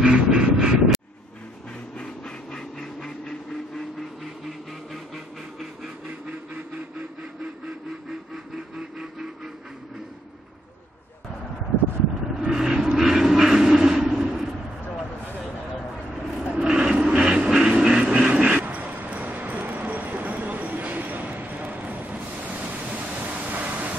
Mm-hmm.